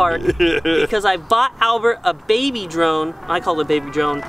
park because I bought Albert a baby drone. I call it a baby drone.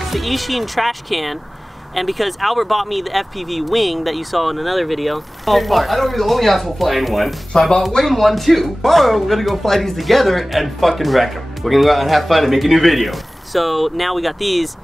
It's the Eachine trash can. And because Albert bought me the FPV wing that you saw in another video, oh, Hey, well, I don't be the only asshole flying one, so I bought Wayne one too. Tomorrow we're gonna go fly these together and fucking wreck them. We're gonna go out and have fun and make a new video. So now we got these.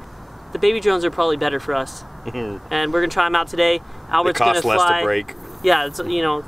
The baby drones are probably better for us. and we're gonna try them out today. Albert's gonna fly. cost less fly. to break. Yeah, it's you know,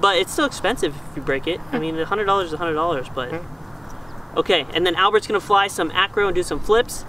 but it's still expensive if you break it. I mean, a hundred dollars is a hundred dollars, but hmm. okay. And then Albert's gonna fly some acro and do some flips,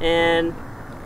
and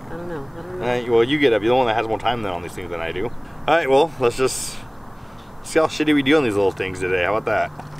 I don't know. Well, you get up. You're the one that has more time than on these things than I do. Alright, well, let's just see how shitty we do on these little things today. How about that?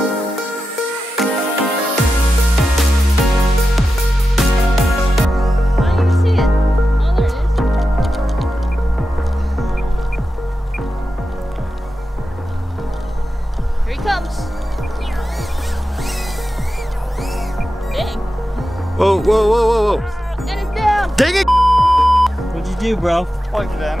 Bro? Plugged it in.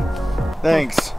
Thanks.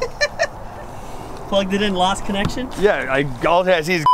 Plugged it in, lost connection. Yeah, I all it see is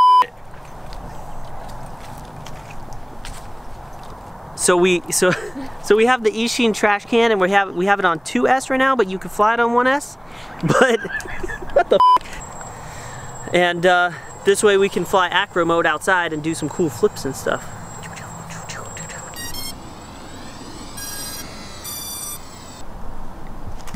So we so so we have the Eachine trash can, and we have we have it on 2S right now, but you can fly it on 1S. But what the? F- and uh, this way we can fly acro mode outside and do some cool flips and stuff.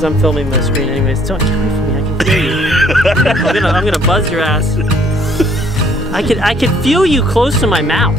Because I'm filming the screen anyways. Don't get away from me. I can feel you. I'm gonna I'm gonna buzz your ass. I could I could feel you close to my mouth.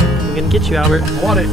I'm gonna get you, Albert. I want it.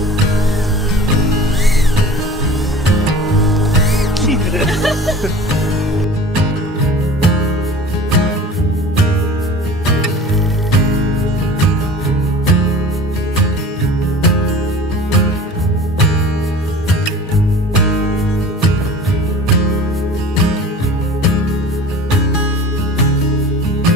It's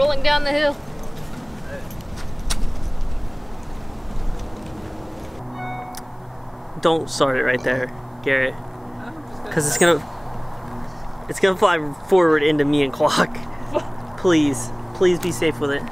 rolling down the hill. Don't start it right there, Garrett. Because it's gonna it's gonna fly forward into me and Clock. Please, please be safe with it.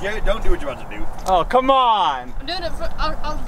Garrett, don't do what you're about to do. Oh, come on! I'm doing it for. I'll, I'll,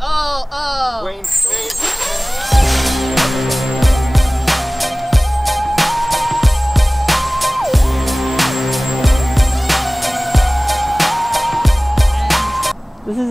oh, oh. Wayne, Wayne.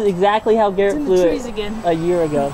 Exactly how Garrett flew it again. a year ago.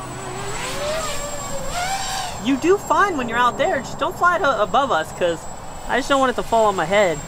You do fine when you're out there. Just don't fly it above us, cause I just don't want it to fall on my head.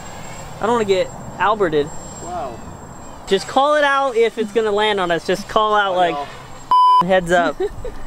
I don't want to get Alberted. Wow. Just call it out if it's gonna land on us. Just call out like heads up,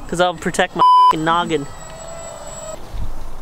cause I'll protect my noggin.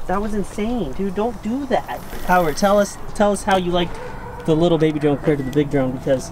That was insane, dude. Don't do that. Howard, tell us tell us how you liked the little baby drone compared to the big drone because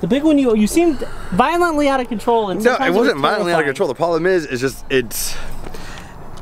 the big one you you seemed violently out of control and No, it wasn't was violently out of control. The problem is, it's just it's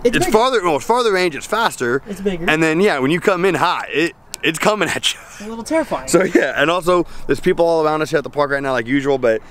It's, it's farther, well, it's farther range, it's faster, It's bigger. and then yeah, when you come in hot, it it's coming at you. a little terrifying. So yeah, and also there's people all around us here at the park right now, like usual. But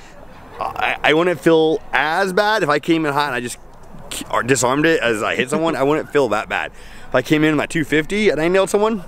I, I wouldn't feel as bad if I came in hot and I just disarmed it as I hit someone. I wouldn't feel that bad. If I came in at my 250 and I nailed someone,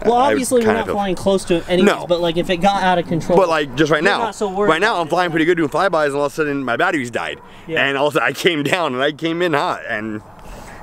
Well, obviously we're not feel- flying close to it anyways, No. but like if it got out of control. But like just right now, not so right now I'm flying pretty good doing flybys, and all of a sudden my batteries died, Yeah. and also I came down and I came in hot, and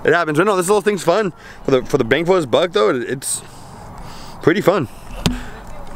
it happens. But no, this little thing's fun for the for the bank for buck though. It's pretty fun.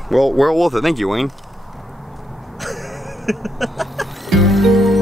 Well, well worth it. Thank you, Wayne.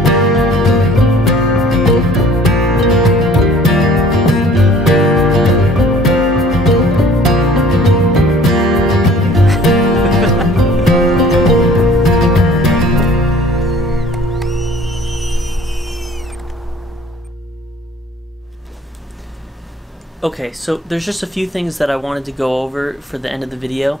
Okay, so there's just a few things that I wanted to go over for the end of the video,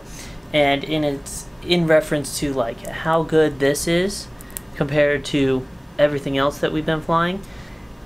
and in its in reference to like how good this is compared to everything else that we've been flying.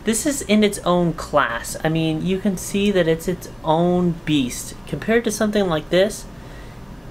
This is in its own class. I mean, you can see that it's its own beast compared to something like this.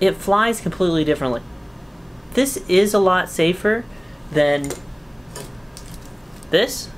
It flies completely differently. This is a lot safer than this.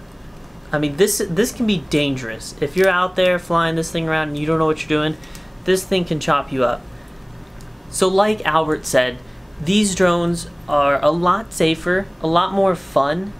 I mean, this this can be dangerous. If you're out there flying this thing around and you don't know what you're doing, this thing can chop you up. So, like Albert said, these drones are a lot safer, a lot more fun,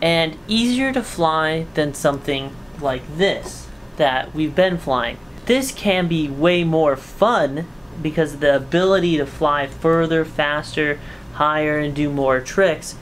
and easier to fly than something like this that we've been flying. This can be way more fun because of the ability to fly further, faster, higher, and do more tricks.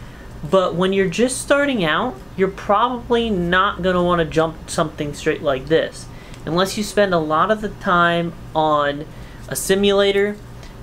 But when you're just starting out, you're probably not going to want to jump something straight like this. Unless you spend a lot of the time on a simulator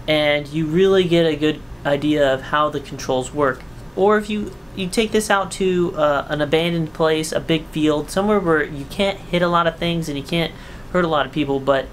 and you really get a good idea of how the controls work. Or if you, you take this out to uh, an abandoned place, a big field, somewhere where you can't hit a lot of things and you can't hurt a lot of people, but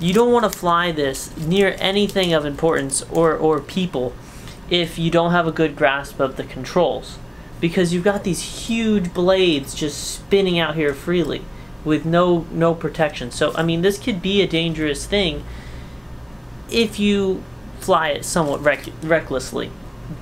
you don't want to fly this near anything of importance or, or people if you don't have a good grasp of the controls. Because you've got these huge blades just spinning out here freely with no no protection. So i mean this could be a dangerous thing if you fly it somewhat rec- recklessly.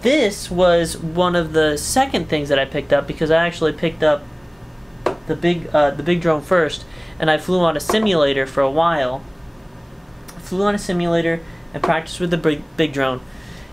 This was one of the second things that i picked up because i actually picked up the big uh, the big drone first and i flew on a simulator for a while. Flew on a simulator and practiced with the big, big drone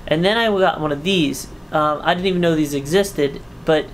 and then I got one of these. Um, I didn't even know these existed, but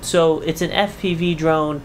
so it's an FPV drone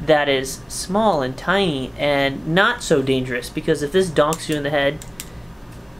that is small and tiny and not so dangerous because if this donks you in the head,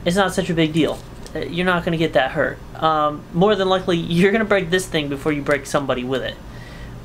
it's not such a big deal. Uh, You're not going to get that hurt. Um, more than likely, you're going to break this thing before you break somebody with it.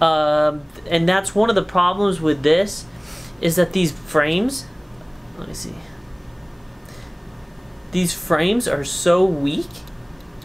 Um, and that's one of the problems with this is that these frames, let me see, these frames are so weak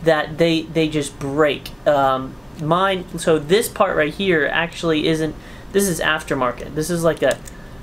that they they just break. Um, mine. So this part right here actually isn't. This is aftermarket. This is like a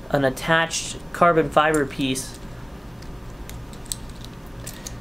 an attached carbon fiber piece.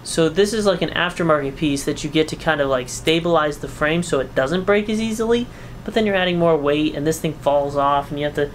So this is like an aftermarket piece that you get to kind of like stabilize the frame so it doesn't break as easily. But then you're adding more weight and this thing falls off and you have to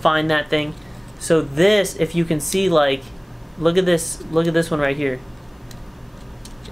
find that thing. So this, if you can see like, look at this, look at this one right here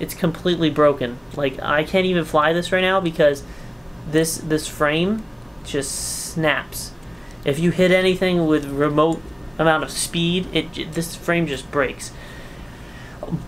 it's completely broken. Like I can't even fly this right now because this this frame just snaps. If you hit anything with remote amount of speed, it this frame just breaks.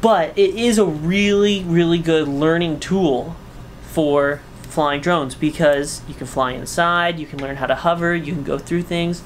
But it is a really really good learning tool for flying drones because you can fly inside, you can learn how to hover, you can go through things.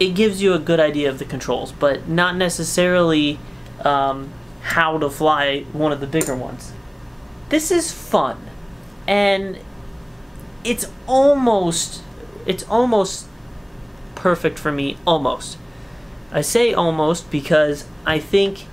It gives you a good idea of the controls, but not necessarily um, how to fly one of the bigger ones. This is fun, and it's almost it's almost perfect for me. Almost, I say almost because I think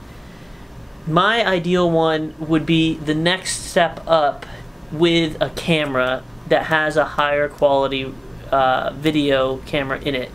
my ideal one would be the next step up with a camera that has a higher quality uh, video camera in it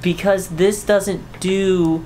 because this doesn't do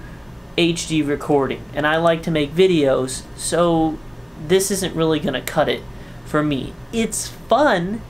HD recording and I like to make videos so this isn't really gonna cut it for me it's fun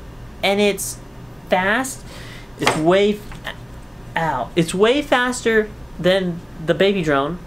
and it's fast it's way ow it's way faster than the baby drone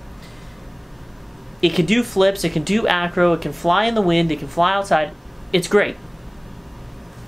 It can do flips, it can do acro, it can fly in the wind, it can fly outside. It's great.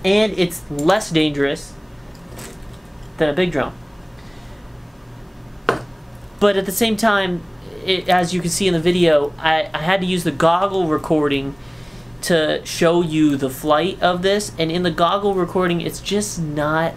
And it's less dangerous than a big drone. But at the same time, it, as you can see in the video, I, I had to use the goggle recording to show you the flight of this. And in the goggle recording, it's just not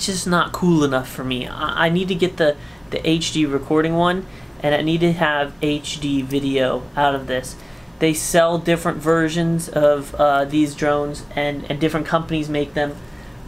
it's just not cool enough for me. I, I need to get the, the HD recording one, and I need to have HD video out of this. They sell different versions of uh, these drones, and, and different companies make them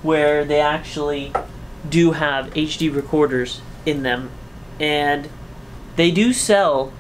where they actually do have HD recorders in them. And they do sell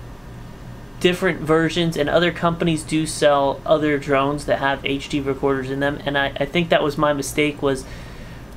different versions, and other companies do sell other drones that have HD recorders in them. And I, I think that was my mistake was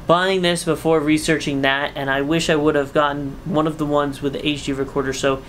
buying this before researching that, and I wish I would have gotten one of the ones with the HD recorder. So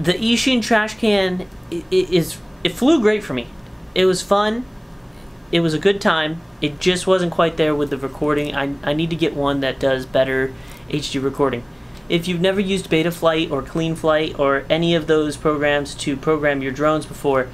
the Eachine trash can i- i- is it flew great for me. It was fun. It was a good time. It just wasn't quite there with the recording. I, I need to get one that does better HD recording. If you've never used Betaflight or CleanFlight or any of those programs to program your drones before,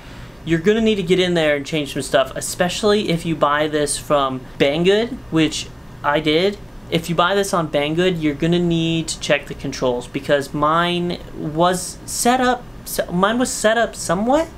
you're gonna need to get in there and change some stuff, especially if you buy this from Banggood, which I did. If you buy this on Banggood, you're gonna need to check the controls because mine was set up. Mine was set up somewhat,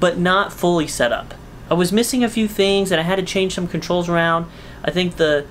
but not fully set up. I was missing a few things, and I had to change some controls around. I think the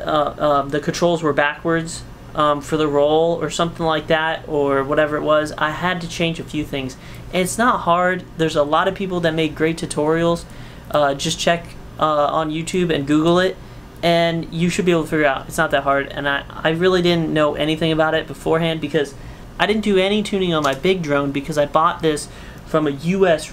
uh, um, the controls were backwards um, for the roll or something like that or whatever it was i had to change a few things. And it's not hard. There's a lot of people that make great tutorials. Uh, just check uh, on youtube and google it and you should be able to figure it out. It's not that hard. And I, I really didn't know anything about it beforehand because i didn't do any tuning on my big drone because i bought this from a us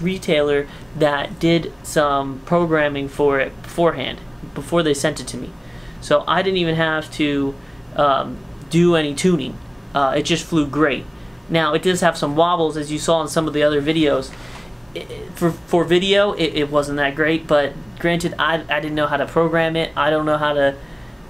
retailer that did some programming for it beforehand before they sent it to me. So I didn't even have to um, do any tuning. Uh, it just flew great. Now it does have some wobbles, as you saw in some of the other videos. I- I- for for video, it, it wasn't that great. But granted, I, I didn't know how to program it. I don't know how to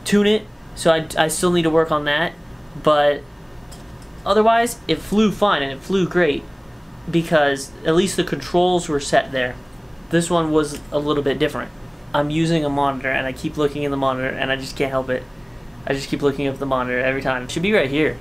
tune it, so I, I still need to work on that. But otherwise, it flew fine and it flew great because at least the controls were set there. This one was a little bit different. I'm using a monitor and I keep looking in the monitor and I just can't help it. I just keep looking up the monitor every time. It should be right here.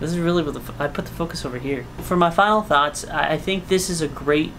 This is really what the I put the focus over here. For my final thoughts, I, I think this is a great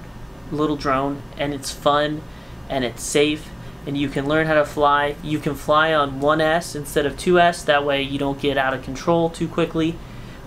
little drone and it's fun and it's safe and you can learn how to fly. You can fly on 1S instead of 2S. That way you don't get out of control too quickly.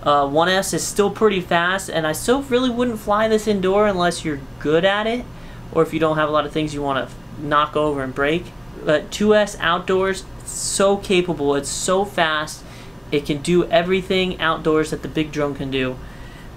Uh, 1S is still pretty fast, and I still really wouldn't fly this indoor unless you're good at it, or if you don't have a lot of things you want to knock over and break. But 2S outdoors, so capable, it's so fast, it can do everything outdoors that the big drone can do.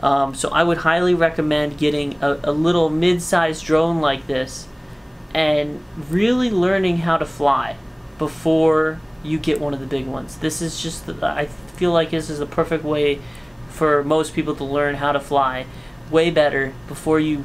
Um, so I would highly recommend getting a, a little mid-sized drone like this and really learning how to fly before you get one of the big ones. This is just, I feel like this is the perfect way for most people to learn how to fly way better before you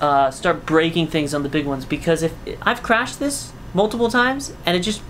uh, start breaking things on the big ones. Because if I've crashed this multiple times and it just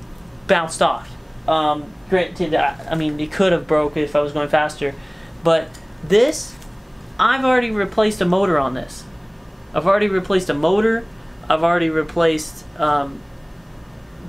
bounced off. Um, granted, I, I mean, it could have broke if I was going faster, but this, I've already replaced a motor on this. I've already replaced a motor. I've already replaced um,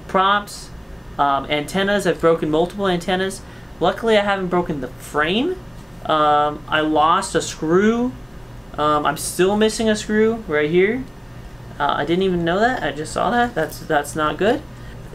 props, um, antennas. I've broken multiple antennas. Luckily, I haven't broken the frame. Um, I lost a screw. Um, I'm still missing a screw right here. Uh, I didn't even know that. I just saw that. That's that's not good.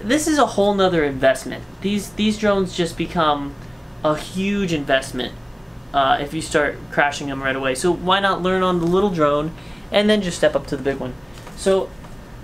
This is a whole nother investment. These these drones just become a huge investment uh, if you start crashing them right away. So why not learn on the little drone and then just step up to the big one? So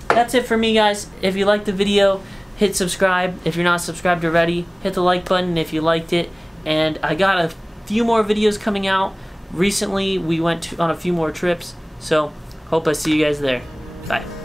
that's it for me, guys. If you liked the video, hit subscribe. If you're not subscribed already, hit the like button if you liked it. And I got a few more videos coming out. Recently, we went to, on a few more trips. So hope I see you guys there. Bye.